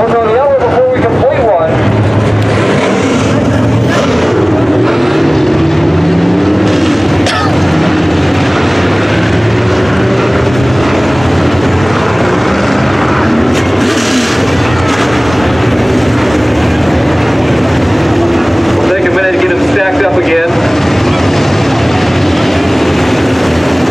本の宮本攻撃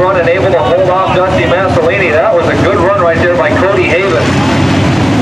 run and able to hold off Dusty Massellini. That was a good run right there by Cody Haven.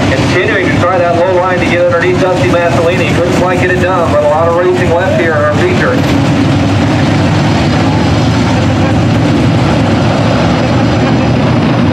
Continuing to try that low line to get underneath Dusty Massellini. Couldn't quite get it done, but a lot of racing left here in our feature.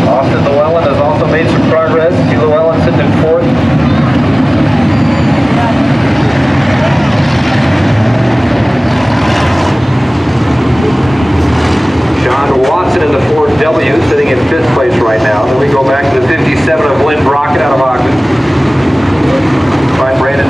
Austin Llewellyn has also made some progress. See Llewellyn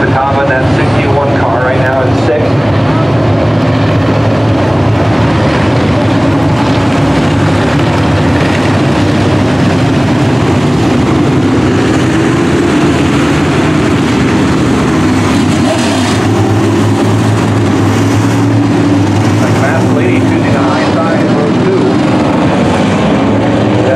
in that 61 car